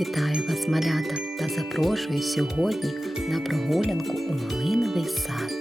Вітаю вас, малята, та запрошую сьогодні на прогулянку у малиновий сад.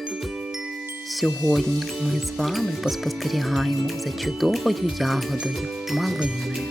Сьогодні ми з вами поспостерігаємо за чудовою ягодою малиною.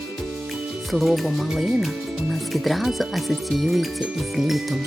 Слово малина у нас відразу асоціюється із літом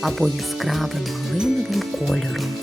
або яскравим малиновим кольором.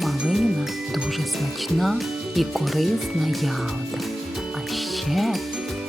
Малина дуже смачна і корисна ягода, а ще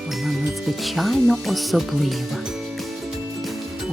вона надзвичайно особлива.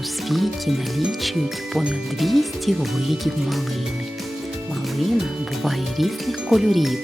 У світі налічують понад 200 видів малини. Малина буває різних кольорів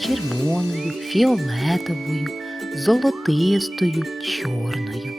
червоною, фіолетовою, золотистою, чорною.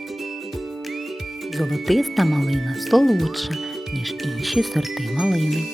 Золотиста малина солодша, ніж інші сорти малини.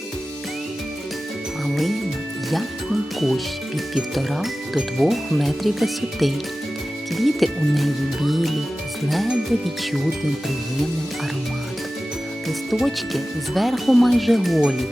Малина ясний кущ від півтора до двох метрів висоти. Квіти у неї білі, ледве відчутним приємним ароматом. Листочки зверху майже голі,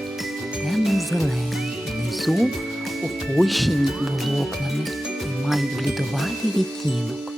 темно-зелені, внизу опущені волокнами і мають блідуватий відтінок.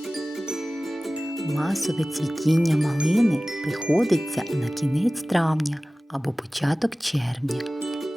Масове цвітіння малини приходиться на кінець травня або початок червня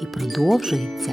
і продовжується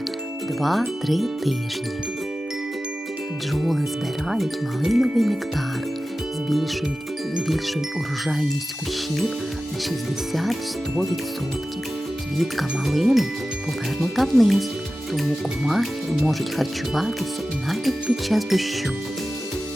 2-3 тижні. Бджоли збирають малиновий нектар, збільшують, збільшують урожайність кущів на 60-100%. Квітка малини повернута вниз, тому комахи можуть харчуватися навіть під час дощу.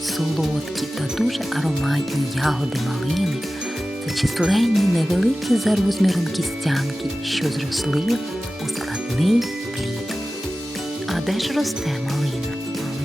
Солодкі та дуже ароматні ягоди малини це численні невеликі за розміром кістянки, що зросли у складний плід. А де ж росте малина?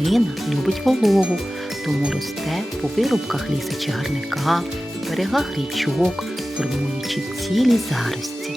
Малина любить вологу, тому росте по вирубках лісочагарника, берегах річок, формуючи цілі зарості.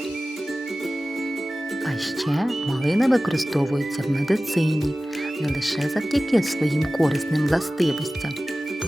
А ще малина використовується в медицині не лише завдяки своїм корисним властивостям,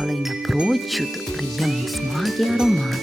але й напрочуд приємний смак і аромат.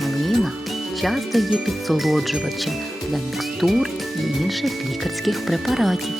Малина часто є підсолоджувачем для мікстур і інших лікарських препаратів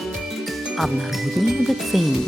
а в народній медицині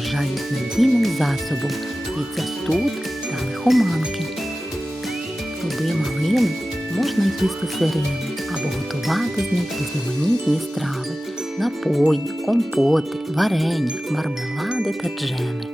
вважають надійним засобом від застуд та лихоманки. Плоди малини можна їсти сирими або готувати з них різноманітні страви, напої, компоти, варення, мармелади та джеми.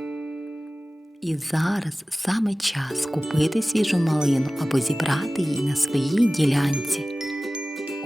І зараз саме час купити свіжу малину або зібрати її на своїй ділянці.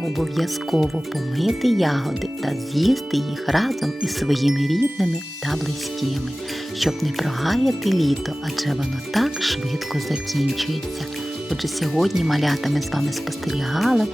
Обов'язково помити ягоди та з'їсти їх разом із своїми рідними та близькими, щоб не прогаяти літо, адже воно так швидко закінчується. Отже, сьогодні малята ми з вами спостерігали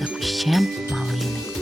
за кущем малини.